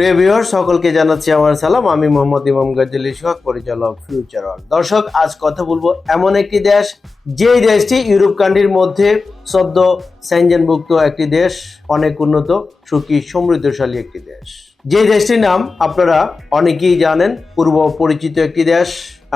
প্রিয় ভিউয়ার সকলকে জানাচ্ছি আমার সালাম। আমি মোহাম্মদ ইমাম গাজ্জালি সোহাগ পরিচালক ফিউচার দর্শক, আজ কথা বলব এমন একটি দেশ, যেই দেশটি ইউরোপ কান্ট্রির মধ্যে সদ্য স্যানজেনভুক্ত একটি দেশ, অনেক উন্নত, সুখী, সমৃদ্ধশালী একটি দেশ। যে দেশটির নাম আপনারা অনেকেই জানেন, পূর্ব পরিচিত একটি দেশ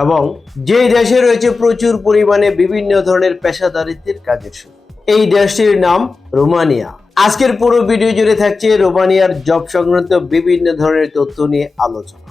এবং যেই দেশে রয়েছে প্রচুর পরিমাণে বিভিন্ন ধরনের পেশাদারিত্বের কাজের সুযোগ। এই দেশটির নাম রোমানিয়া। আজকের পুরো ভিডিও জুড়ে থাকছে রোমানিয়ার জব সংক্রান্ত বিভিন্ন ধরনের তথ্য নিয়ে আলোচনা।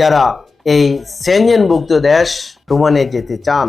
যারা এই সেঞ্জেনভুক্ত দেশ রোমানিয়া যেতে চান,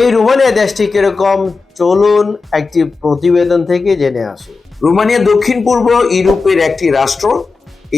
এই রোমানিয়া দেশটি কীরকম চলুন একটি প্রতিবেদন থেকে জেনে আসি। রোমানিয়া দক্ষিণ পূর্ব ইউরোপের একটি রাষ্ট্র,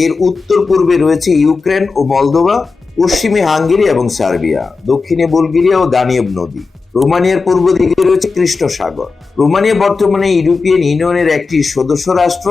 এর উত্তর পূর্বে রয়েছে ইউক্রেন ও মলদোভা। পশ্চিমে হাঙ্গেরি এবং সার্বিয়া, দক্ষিণে বুলগেরিয়া ও দানিয়েব নদী। রোমানিয়ার পূর্ব দিকে রয়েছে কৃষ্ণ সাগর রোমানিয়া বর্তমানে ইউরোপিয়ান ইউনিয়নের একটি সদস্য রাষ্ট্র।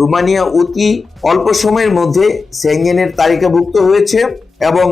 রোমানিয়া অতি অল্প সময়ের মধ্যে সেঙ্গেনের তালিকাভুক্ত হয়েছে এবং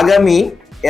আগামী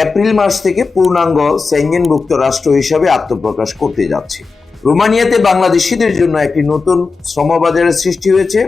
এপ্রিল মাস থেকে পূর্ণাঙ্গ সেঙ্গেনভুক্ত রাষ্ট্র হিসাবে আত্মপ্রকাশ করতে যাচ্ছে। রোমানিয়াতে বাংলাদেশিদের জন্য একটি নতুন শ্রমবাজারের সৃষ্টি হয়েছে।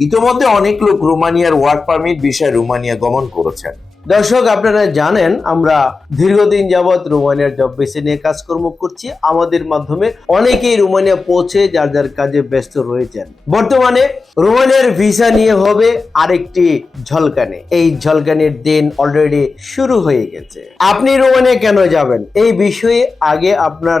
ইতোমধ্যে অনেক লোক রোমানিয়ার ওয়ার্ক পারমিট বিষয়ে রোমানিয়া গমন করেছেন। দর্শক, আপনারা জানেন, আমরা দীর্ঘদিন যাবৎ রোমানিয়ার জব বেসে নিয়ে কাজকর্ম করছি। আমাদের মাধ্যমে অনেকেই রোমানিয়া পৌঁছে যার যার কাজে ব্যস্ত রয়েছেন। বর্তমানে রোমানিয়ার ভিসা নিয়ে হবে আরেকটি ঝলকানি। এই ঝলকানির দিন অলরেডি শুরু হয়ে গেছে। আপনি রোমানিয়া কেন যাবেন? এই বিষয়ে আগে আপনার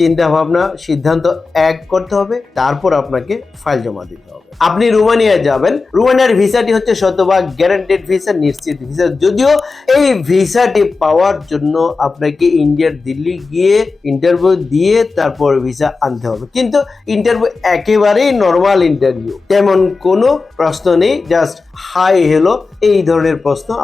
চিন্তা ভাবনা সিদ্ধান্ত এক করতে হবে, তারপর আপনাকে ফাইল জমা দিতে হবে। আপনি রোমানিয়া যাবেন। রোমানিয়ার ভিসাটি হচ্ছে শতভাগ গ্যারান্টেড ভিসা নিশ্চিত ভিসা যদিও এই ভিসাটি পাওয়ার জন্য আপনাকে ইন্ডিয়ার দিল্লি গিয়ে ইন্টারভিউ দিয়ে তারপর ভিসা আনতে হবে। কিন্তু ইন্টারভিউ একেবারেই নর্মাল ইন্টারভিউ তেমন কোনো প্রশ্ন নেই জাস্ট হাই হেলো এই ধরনের প্রশ্ন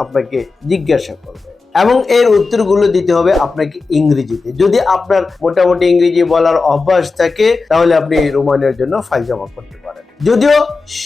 আপনাকে জিজ্ঞাসা করবে। এবং এর উত্তরগুলো দিতে হবে আপনাকে ইংরেজিতে। যদি আপনার মোটামুটি ইংরেজি বলার অভ্যাস থাকে, তাহলে আপনি রোমানের জন্য ফাইল জমা করতে পারেন। যদিও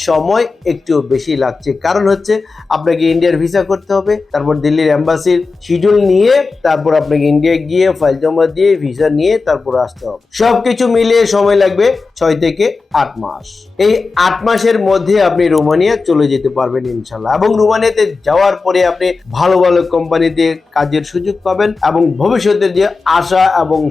সময় একটু বেশি লাগছে। কারণ হচ্ছে আপনাকে ইন্ডিয়ার ভিসা করতে হবে, তারপর দিল্লির অ্যাম্বাসির শিডিউল নিয়ে, তারপর আপনাকে ইন্ডিয়ায় গিয়ে ফাইল জমা দিয়ে ভিসা নিয়ে তারপর আসতে হবে। সবকিছু মিলিয়ে সময় লাগবে ছয় থেকে আট মাস। এই আট মাসের মধ্যে আপনি রোমানিয়া চলে যেতে পারবেন ইনশাল্লাহ এবং রোমানিয়াতে যাওয়ার পরে আপনি ভালো ভালো কোম্পানিতে কাজের সুযোগ পাবেন এবং ভবিষ্যতের যে আশা এবং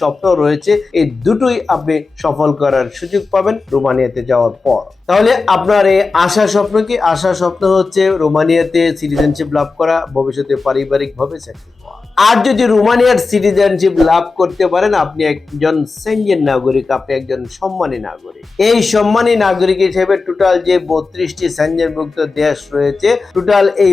স্বপ্ন রয়েছে, এই দুটোই আপনি সফল করার সুযোগ পাবেন রোমানিয়াতে যাওয়ার পর। তাহলে আপনার এই আশা স্বপ্ন কি? আশা স্বপ্ন হচ্ছে রোমানিয়াতে সিটিজেনশিপ লাভ করা, ভবিষ্যতে পারিবারিকভাবে হওয়া। আর যদি রোমানিয়ার সিটিজেনশিপ লাভ করতে পারেন, আপনি একজন সেঞ্জেন নাগরিক, আপনি একজন সম্মানী নাগরিক। এই সম্মানী নাগরিক হিসেবে টোটাল যে বত্রিশটি সেঞ্জেন মুক্ত দেশ রয়েছে টোটাল এই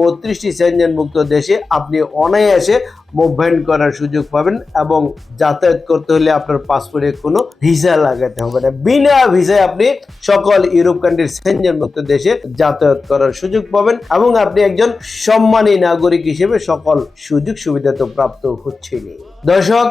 বত্রিশটি সেঞ্জেন মুক্ত দেশে আপনি অনায়াসে মুভমেন্ট করার সুযোগ পাবেন এবং যাতায়াত করতে হলে আপনার পাসপোর্টে কোনো ভিসা লাগাতে হবে না। বিনা ভিসায় আপনি সকল ইউরোপ কান্ট্রির সেঞ্জেন মুক্ত দেশে যাতায়াত করার সুযোগ পাবেন এবং আপনি একজন সম্মানী নাগরিক হিসেবে সকল সুযোগ সুবিধা তো প্রাপ্ত হচ্ছেনই দর্শক,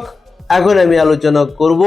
এখন আমি আলোচনা করব।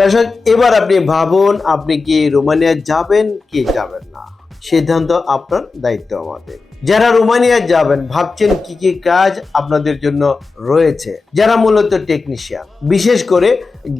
দর্শক, এবার আপনি ভাবুন, আপনি কি রোমানিয়া যাবেন কি যাবেন না? সিদ্ধান্ত আপনার দায়িত্ব আমাদের। যারা রোমানিয়া যাবেন, ভাবছেন কি কি কাজ আপনাদের জন্য রয়েছে। যারা মূলত টেকনিশিয়ান বিশেষ করে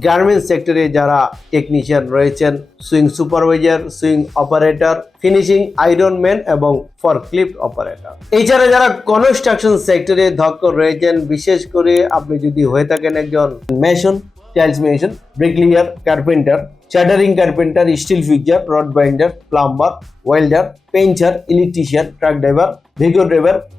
গার্মেন্টস সেক্টরে যারা টেকনিশিয়ান রয়েছেন sewing supervisor sewing operator finishing iron man এবং ফরক্লিফট অপারেটর এছাড়া যারা কনস্ট্রাকশন সেক্টরে দক্ষ রয়েছেন, বিশেষ করে আপনি যদি হয়ে থাকেন একজন mason tiles mason bricklayer carpenter shuttering carpenter steel fixer rod binder plumber welder painter electrician truck driver vehicle driver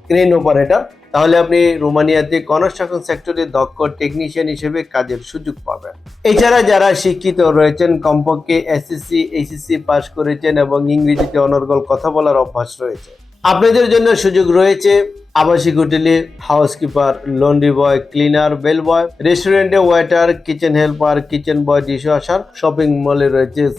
crane operator তাহলে আপনি রোমানিয়াতে কনস্ট্রাকশন সেক্টরে দক্ষ টেকনিশিয়ান হিসেবে কাজের সুযোগ পাবেন। এছাড়া যারা শিক্ষিত রয়েছেন, কমপক্ষে এসএসসি এইচএসসি পাস করেছেন এবং ইংরেজিতে অনর্গল কথা বলার অভ্যাস রয়েছে। আপনাদের জন্য সুযোগ রয়েছে আবাসিক হোটেলে housekeeper, laundry boy, cleaner, bell boy, রেস্টুরেন্টে waiter, kitchen helper, kitchen boy dish washer shopping মলে রয়েছে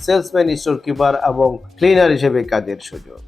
সেলসম্যান স্টোর কিপার এবং ক্লিনার হিসেবে কাজের সুযোগ।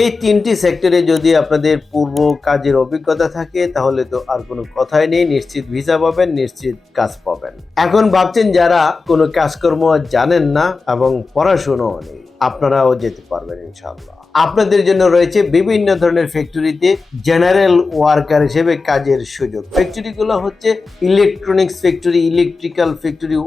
এই তিনটি সেক্টরে যদি আপনাদের পূর্ব কাজের অভিজ্ঞতা থাকে, তাহলে তো আর কোনো কথাই নেই। নিশ্চিত ভিসা পাবেন, নিশ্চিত কাজ পাবেন। এখন ভাবছেন যারা কোনো কাজকর্ম জানেন না এবং পড়াশুনো নেই, আপনারাও যেতে পারবেন ইনশাল্লাহ আপনাদের জন্য রয়েছে বিভিন্ন ধরনের ফ্যাক্টরিতে জেনারেল ওয়ার্কার হিসেবে কাজের সুযোগ। ফ্যাক্টরিগুলো হচ্ছে electronics factory electrical factory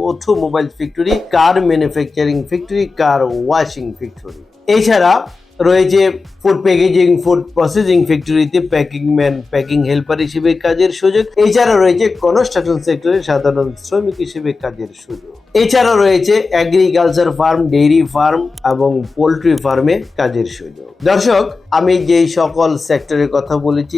automobile factory car manufacturing factory car washing factory এছাড়া রয়েছে ফুড প্যাকেজিং ফুড প্রসেসিং ফ্যাক্টরিতে প্যাকিং ম্যান প্যাকিং হেল্পার হিসেবে কাজের সুযোগ। এছাড়া রয়েছে কনস্ট্রাকশন সেক্টরে সাধারণ শ্রমিক হিসেবে কাজের সুযোগ। এছাড়া রয়েছে এগ্রিকালচার ফার্ম ডেইরি ফার্ম এবং পোলট্রি ফার্মে কাজের সুযোগ। দর্শক, আমি যেই সকল সেক্টরের কথা বলেছি,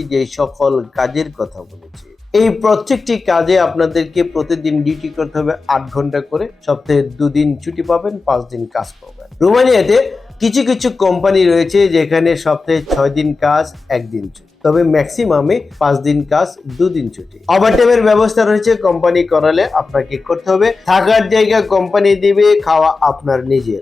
যেই সকল কাজের কথা বলেছি, এই প্রত্যেকটি কাজে আপনাদেরকে প্রতিদিন ডিউটি করতে হবে আট ঘণ্টা করে। সপ্তাহে দুদিন ছুটি পাবেন পাঁচ দিন কাজ পাবেন। রোমানিয়াতে কিছু কিছু কোম্পানি রয়েছে যেখানে সপ্তাহে ছয় দিন কাজ একদিন ছুটি। তবে ম্যাক্সিমামে পাঁচ দিন কাজ, দুদিন ছুটি। ওভারটাইমের ব্যবস্থা রয়েছে কোম্পানি করালে আপনাকে করতে হবে। থাকার জায়গা কোম্পানি দিবে, খাওয়া আপনার নিজের।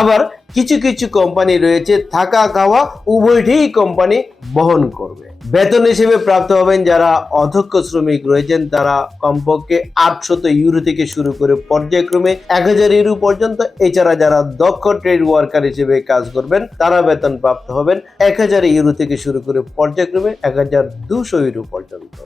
আবার কিছু কিছু কোম্পানি রয়েছে, থাকা, খাওয়া উভয়টিই কোম্পানি বহন করবে। বেতন হিসেবে প্রাপ্ত হবেন যারা অধ্যক্ষ শ্রমিক রয়েছেন, তারা কমপক্ষে আটশত ইউরো থেকে শুরু করে পর্যায়ক্রমে এক হাজার ইউরো পর্যন্ত। এছাড়া যারা দক্ষ ট্রেড ওয়ার্কার হিসেবে কাজ করবেন, তারা বেতন প্রাপ্ত হবেন এক হাজার ইউরো থেকে শুরু করে পর্যায়ক্রমে হাজার দুশো ইউরো পর্যন্ত।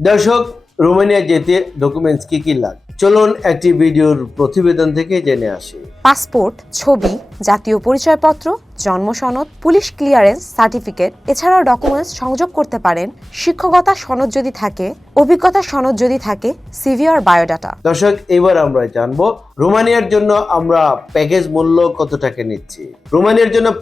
দর্শক রোমানিয়া যেতে ডকুমেন্টস কি কি লাগে চলুন একটি ভিডিওর প্রতিবেদন থেকে জেনে আসি। পাসপোর্ট ছবি জাতীয় পরিচয়পত্র জন্ম সনদ পুলিশ ক্লিয়ারেন্স সার্টিফিকেট এছাড়াও ডকুমেন্টস সংযোগ করতে পারেন শিক্ষকতা সনদ যদি থাকে অভিজ্ঞতা সনদ যদি থাকে সিভি আর বায়োডাটা। দর্শক এবার আমরা জানব রোমানিয়ার জন্য আমরা প্যাকেজ মূল্য কত টাকা নিচ্ছি। রোমানিয়ার জন্য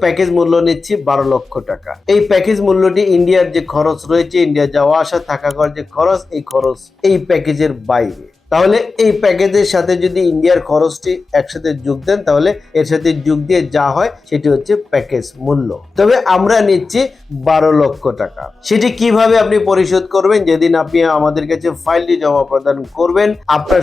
প্যাকেজ মূল্য নিচ্ছি বারো লক্ষ টাকা। এই প্যাকেজ মূল্যটি ইন্ডিয়ার যে খরচ রয়েছে ইন্ডিয়া যাওয়া আসা থাকা করার যে খরচ এই খরচ এই প্যাকেজের বাইরে। তাহলে এই প্যাকেজের সাথে যদি ইন্ডিয়ার খরচটি একসাথে যোগ দেন, তাহলে এর সাথে যোগ দিয়ে যা হয় সেটি হচ্ছে প্যাকেজ মূল্য। তবে আমরা নিচ্ছি বারো লক্ষ টাকা। সেটি কীভাবে আপনি পরিশোধ করবেন? যেদিন আপনি আমাদের কাছে ফাইলটি জমা প্রদান করবেন, আপনার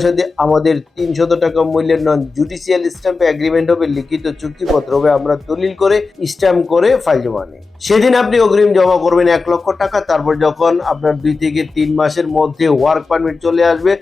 সাথে আমাদের তিনশত টাকা মূল্যের নন জুডিশিয়াল স্ট্যাম্পে এগ্রিমেন্ট হবে, লিখিত চুক্তিপত্র হবে, আমরা দলিল করে স্ট্যাম্প করে ফাইল জমা নিই। সেদিন আপনি অগ্রিম জমা করবেন এক লক্ষ টাকা, তারপর যখন আপনার দুই থেকে তিন মাসের মধ্যে ওয়ার্ক পারমিট চলে আসবে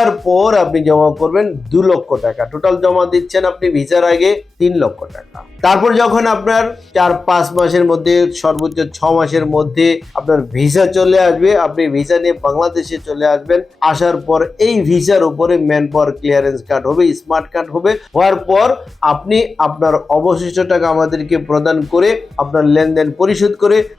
আসার পর আপনি জমা করবেন দু লক্ষ টাকা। টোটাল জমা দিচ্ছেন আপনি ভিসার আগে তিন লক্ষ টাকা। তারপর যখন আপনার চার, পাঁচ মাসের মধ্যে, সর্বোচ্চ ছ মাসের মধ্যে আপনার ভিসা চলে আসবে, আপনি ভিসা নিয়ে বাংলাদেশে চলে আসবেন, আসার পর এই ভিসার উপরে ম্যান পাওয়ার ক্লিয়ারেন্স কার্ড হবে, স্মার্ট কার্ড হবে। হওয়ার পর আপনি আপনার অবশিষ্ট টাকা আমাদেরকে প্রদান করে আপনার লেনদেন পরিশোধ করে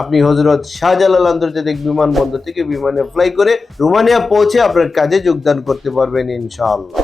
আপনি হজরত শাহজালাল আন্তর্জাতিক বিমানবন্দর থেকে বিমানে ফ্লাই করে রোমানিয়া পৌঁছে আপনার কাজে যোগদান করতে পারবেন ইনশাআল্লাহ।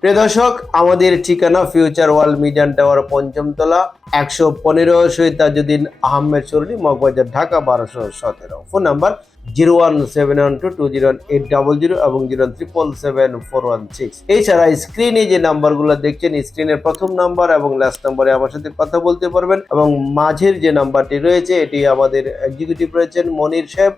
প্রিয় দর্শক, আমাদের ঠিকানা ফিউচার ওয়ার্ল্ড মিডিয়ান টাওয়ার পঞ্চমতলা একশো পনেরো সৈতাজুদ্দিন তাজুদ্দিন আহমেদ সরলি মগবাজার, ঢাকা, বারোশো সতেরো। Phone number zero one seven one two two zero eight double zero এবং zero triple seven four one six. এছাড়া স্ক্রিনে যে নাম্বারগুলো দেখছেন, স্ক্রিনের প্রথম নাম্বার এবং লাস্ট নাম্বারে আমার সাথে কথা বলতে পারবেন এবং মাঝের যে নাম্বারটি রয়েছে, এটি আমাদের এক্সিকিউটিভ রয়েছেন মনির সাহেব,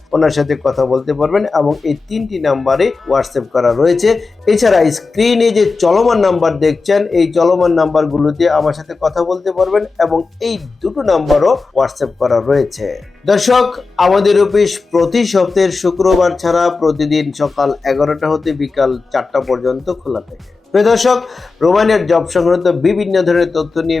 ওনার সাথে কথা বলতে পারবেন এবং এই তিনটি নাম্বারে হোয়াটসঅ্যাপ করা রয়েছে। এছাড়া স্ক্রিনে যে চলমান নাম্বার দেখছেন, এই চলমান নাম্বারগুলোতে আমার সাথে কথা বলতে পারবেন এবং এই দুটো নাম্বারও হোয়াটসঅ্যাপ করা রয়েছে। দর্শক, আমাদের অফিস প্রতি সপ্তাহের শুক্রবার ছাড়া প্রতিদিন সকাল এগারোটা হতে বিকাল চারটা পর্যন্ত খোলা থাকে। প্রিয় দর্শক রোমানের জব সংক্রান্ত বিভিন্ন ধরনের তথ্য নিয়ে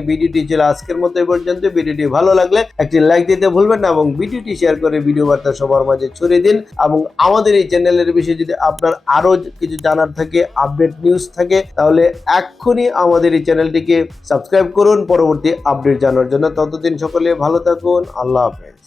ভিডিওটি ছিল আজকের মতো এই পর্যন্ত। ভিডিওটি ভালো লাগলে একটি লাইক দিতে ভুলবেন না এবং ভিডিওটি শেয়ার করে ভিডিও বার্তা সবার মাঝে ছড়িয়ে দিন এবং আমাদের এই চ্যানেলের বিষয়ে যদি আপনার আরও কিছু জানার থাকে, আপডেট নিউজ থাকে, তাহলে এক্ষুনি আমাদের এই চ্যানেলটিকে সাবস্ক্রাইব করুন। পরবর্তী আপডেট জানার জন্য ততদিন সকলে ভালো থাকুন। আল্লাহ হাফেজ।